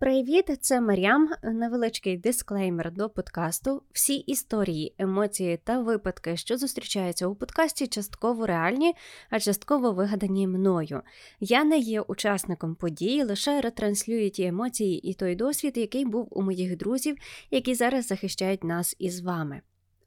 Привіт, це Мар'ям. Невеличкий дисклеймер до подкасту. Всі історії, емоції та випадки, що зустрічаються у подкасті, частково реальні, а частково вигадані мною. Я не є учасником подій, лише ретранслюю ті емоції і той досвід, який був у моїх друзів, які зараз захищають нас із вами.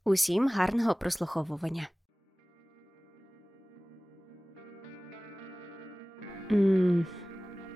Усім гарного прослуховування.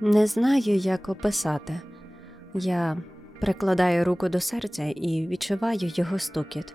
Не знаю, як описати. Я прикладаю руку до серця і відчуваю його стукіт,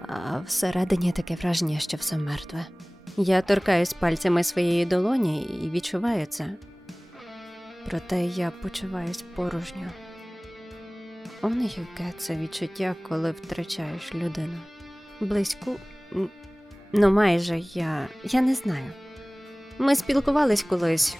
а всередині таке враження, що все мертве. Я торкаюсь пальцями своєї долоні і відчуваю це. Проте я почуваюсь порожньо. Он яке це відчуття, коли втрачаєш людину. Близьку, ну майже я. я не знаю. Ми спілкувались колись.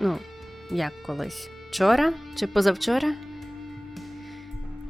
Ну, як колись. Вчора чи позавчора?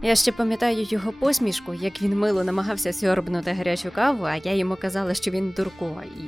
Я ще пам'ятаю його посмішку, як він мило намагався сьорбнути гарячу каву, а я йому казала, що він дурко, і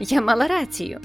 я мала рацію.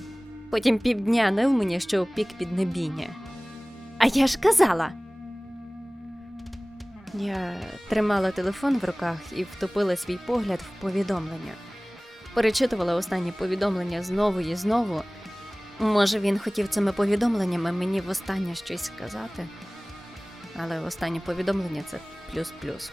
Потім півдня нив мені, що пік піднебіння. А я ж казала. Я тримала телефон в руках і втопила свій погляд в повідомлення. Перечитувала останні повідомлення знову і знову. Може, він хотів цими повідомленнями мені востаннє щось сказати. Але останнє повідомлення це плюс-плюс.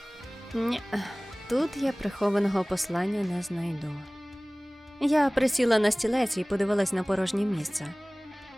Ні, тут я прихованого послання не знайду. Я присіла на стілець і подивилась на порожнє місце,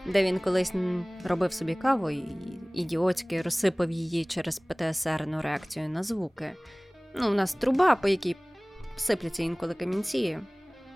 де він колись робив собі каву і ідіотськи розсипав її через ПТСРну реакцію на звуки. Ну, у нас труба, по якій сипляться інколи камінці.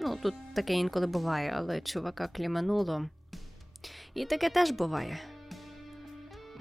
Ну, тут таке інколи буває, але чувака клімануло. І таке теж буває.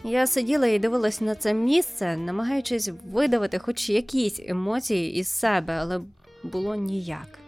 Я сиділа і дивилась на це місце, намагаючись видавити хоч якісь емоції із себе, але було ніяк.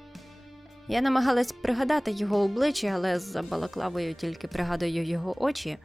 Я намагалась пригадати його обличчя, але за балаклавою тільки пригадую його очі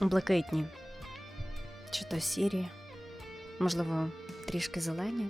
блакитні, чи то сірі, можливо, трішки зелені.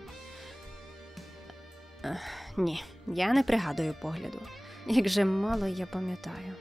Ні, я не пригадую погляду. Як же мало я пам'ятаю.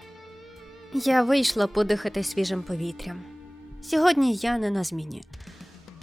Я вийшла подихати свіжим повітрям. Сьогодні я не на зміні.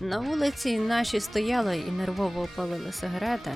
На вулиці наші стояли і нервово опалили сигарети.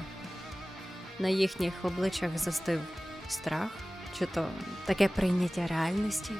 На їхніх обличчях застив страх, чи то таке прийняття реальності.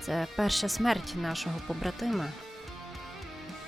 Це перша смерть нашого побратима.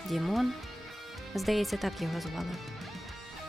Дімон, здається, так його звали.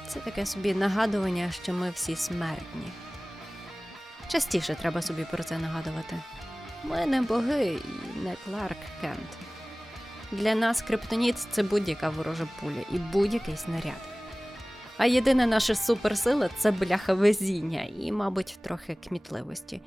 Це таке собі нагадування, що ми всі смертні. Частіше треба собі про це нагадувати. Ми не боги і не Кларк Кент. Для нас криптоніт це будь-яка ворожа пуля і будь-який снаряд. А єдина наша суперсила це бляха везіння і, мабуть, трохи кмітливості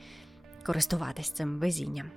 користуватись цим везінням.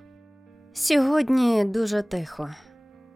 Сьогодні дуже тихо.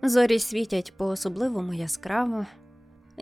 Зорі світять по-особливому яскраво.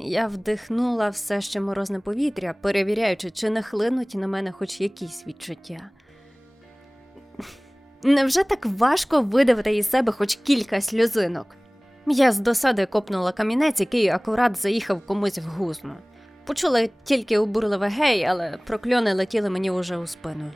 Я вдихнула все ще морозне повітря, перевіряючи, чи не хлинуть на мене хоч якісь відчуття. Невже так важко видавити із себе хоч кілька сльозинок? Я з досади копнула камінець, який акурат заїхав комусь в гузно. Почула тільки обурливе гей, але прокльони летіли мені уже у спину.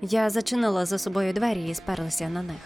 Я зачинила за собою двері і сперлася на них.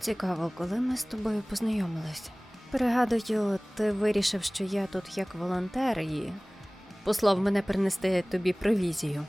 Цікаво, коли ми з тобою познайомились. Пригадую, ти вирішив, що я тут як волонтер і послав мене принести тобі провізію.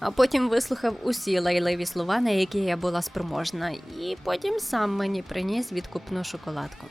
А потім вислухав усі лайливі слова, на які я була спроможна, і потім сам мені приніс відкупну шоколадку.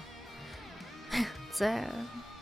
Це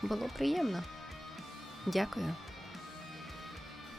було приємно. Дякую.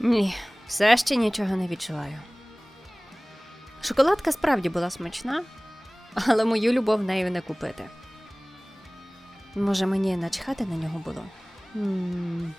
Ні, все ще нічого не відчуваю. Шоколадка справді була смачна, але мою любов нею не купити. Може, мені начхати на нього було? м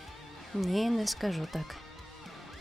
ні, не скажу так.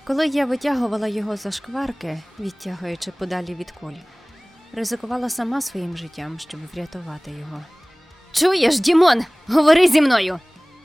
Коли я витягувала його за шкварки, відтягуючи подалі від кулі, ризикувала сама своїм життям, щоб врятувати його. Чуєш, Дімон, говори зі мною.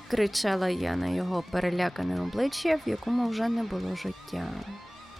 кричала я на його перелякане обличчя, в якому вже не було життя.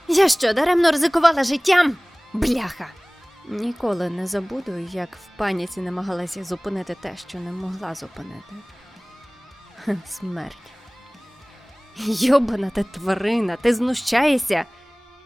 Я що, даремно ризикувала життям? Бляха! Ніколи не забуду, як в паніці намагалася зупинити те, що не могла зупинити. Смерть. Йобана ти тварина, ти знущаєшся.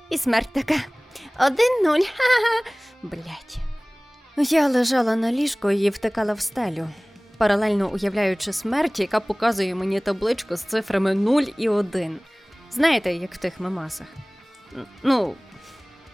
І смерть така. Один нуль. Ха-ха. Блять. Я лежала на ліжку і втикала в стелю, паралельно уявляючи смерть, яка показує мені табличку з цифрами 0 і 1. Знаєте, як в тих мемасах? Ну,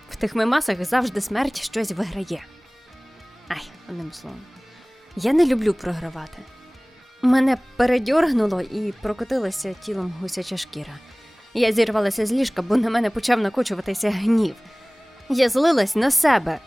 в тих мемасах завжди смерть щось виграє. Ай, одним словом. Я не люблю програвати. Мене передьоргнуло і прокотилася тілом гусяча шкіра. Я зірвалася з ліжка, бо на мене почав накочуватися гнів. Я злилась на себе.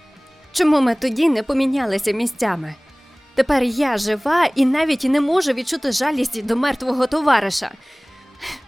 Чому ми тоді не помінялися місцями? Тепер я жива і навіть не можу відчути жалість до мертвого товариша.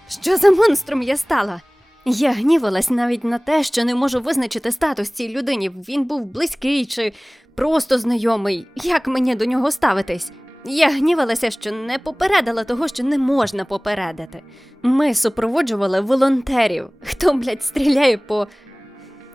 Що за монстром я стала? Я гнівалась навіть на те, що не можу визначити статус цій людині. Він був близький чи просто знайомий. Як мені до нього ставитись? Я гнівалася, що не попередила того, що не можна попередити. Ми супроводжували волонтерів. Хто, блядь, стріляє по.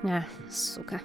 А, сука.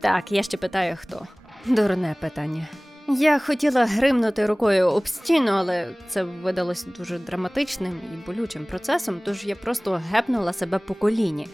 Так, я ще питаю, хто. Дурне питання. Я хотіла гримнути рукою об стіну, але це видалось дуже драматичним і болючим процесом, тож я просто гепнула себе по коліні,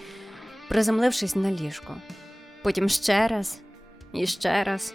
приземлившись на ліжко. Потім ще раз і ще раз.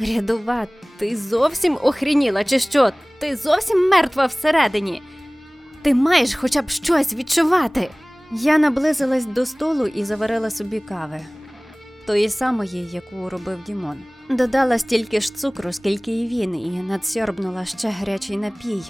Рядова, ти зовсім охреніла, чи що? Ти зовсім мертва всередині. Ти маєш хоча б щось відчувати. Я наблизилась до столу і заварила собі кави, тої самої, яку робив Дімон. Додала стільки ж цукру, скільки і він, і надсьорбнула ще гарячий напій,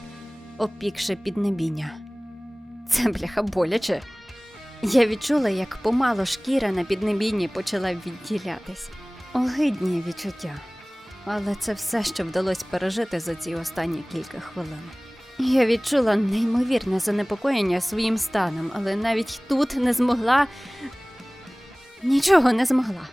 опікши піднебіння. Це бляха боляче. Я відчула, як помало шкіра на піднебінні почала відділятись. Огидні відчуття. Але це все, що вдалося пережити за ці останні кілька хвилин. Я відчула неймовірне занепокоєння своїм станом, але навіть тут не змогла нічого не змогла.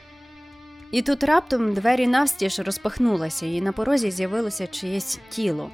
І тут раптом двері навстіж розпахнулися, і на порозі з'явилося чиєсь тіло.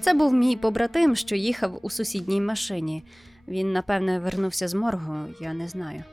Це був мій побратим, що їхав у сусідній машині. Він, напевне, вернувся з моргу, я не знаю.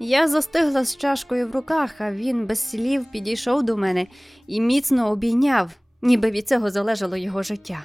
Я застигла з чашкою в руках, а він без слів підійшов до мене і міцно обійняв, ніби від цього залежало його життя.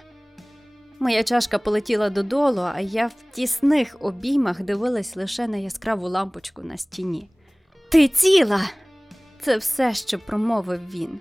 Моя чашка полетіла додолу, а я в тісних обіймах дивилась лише на яскраву лампочку на стіні. Ти ціла! Це все, що промовив він.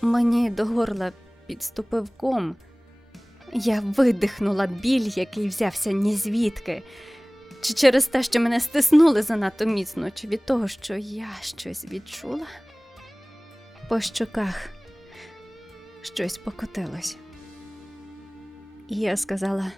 Мені до горла підступив ком. Я видихнула біль, який взявся ні звідки. Чи через те, що мене стиснули занадто міцно, чи від того, що я щось відчула? По щоках щось покотилось. І я сказала: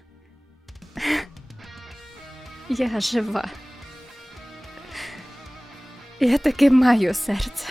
Я жива. Я таки маю серце.